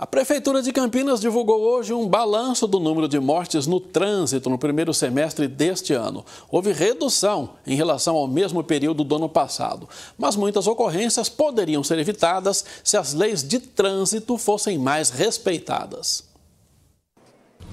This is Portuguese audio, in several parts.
A Prefeitura de Campinas divulgou hoje um balanço do número de mortes no trânsito no primeiro semestre deste ano. Houve redução em relação ao mesmo período do ano passado, mas muitas ocorrências poderiam ser evitadas se as leis de trânsito fossem mais respeitadas.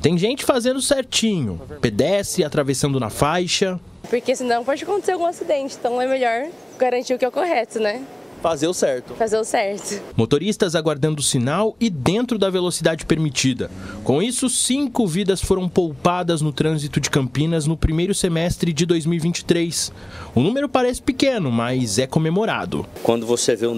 Tem gente fazendo certinho, pedestre atravessando na faixa. Porque senão pode acontecer algum acidente, então é melhor garantir o que é o correto, né? Fazer o certo. Fazer o certo. Motoristas aguardando o sinal e dentro da velocidade permitida. Com isso, cinco vidas foram poupadas no trânsito de Campinas no primeiro semestre de 2023. O número parece pequeno, mas é comemorado. Quando você vê um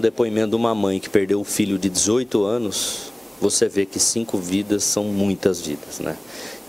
depoimento de uma mãe que perdeu o filho de 18 anos, você vê que cinco vidas são muitas vidas, né?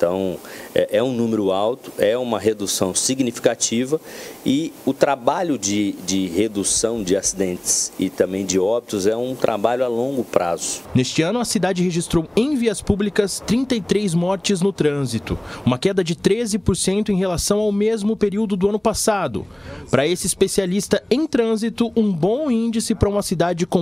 Então, é, é, um número alto, é uma redução significativa e o trabalho de, de redução de acidentes e também de óbitos é um trabalho a longo prazo. Neste ano, a cidade registrou em vias públicas 33 mortes no trânsito, uma queda de 13% em relação ao mesmo período do ano passado. Para esse especialista em trânsito, um bom índice para uma cidade com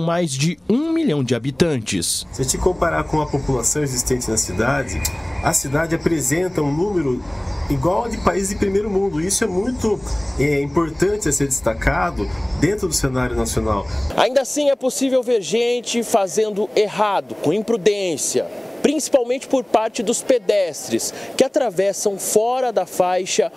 mais de um milhão de habitantes. Se a gente comparar com a população existente na cidade, a cidade apresenta um número igual de países de primeiro mundo. Isso é muito é, importante a ser destacado dentro do cenário nacional. Ainda assim, é possível ver gente fazendo errado, com imprudência, principalmente por parte dos pedestres que atravessam fora da faixa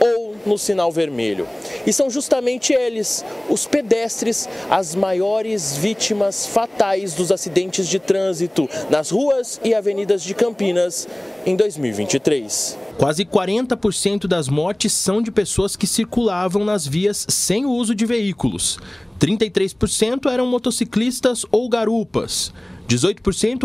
ou no sinal vermelho. E são justamente eles, os pedestres, as maiores vítimas fatais dos acidentes de trânsito nas ruas e avenidas de Campinas em 2023. Quase 40% das mortes são de pessoas que circulavam nas vias sem o uso de veículos. 33% eram motociclistas ou garupas. 18%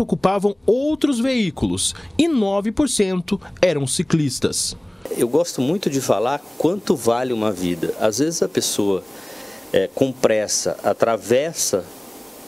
ocupavam outros veículos e 9% eram ciclistas. Eu gosto muito de falar quanto vale uma vida. Às vezes a pessoa é, com pressa atravessa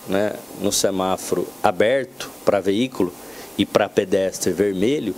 né, no semáforo aberto para veículo e para pedestre vermelho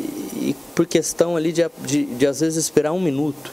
e, por questão ali de, de, de às vezes esperar um minuto,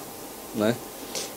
né?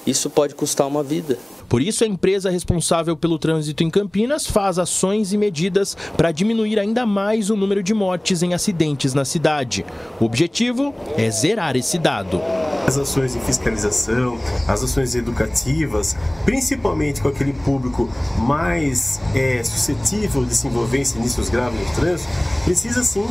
Isso pode custar uma vida. Por isso, a empresa responsável pelo trânsito em Campinas faz ações e medidas para diminuir ainda mais o número de mortes em acidentes na cidade. O objetivo é zerar esse dado. As ações de fiscalização, as ações educativas, principalmente com aquele público mais é, suscetível de se envolver em sinistros graves no trânsito, precisa sim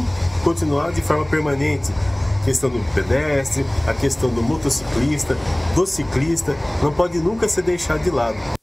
continuar de forma permanente questão do pedestre, a questão do motociclista, do ciclista, não pode nunca ser deixado de lado.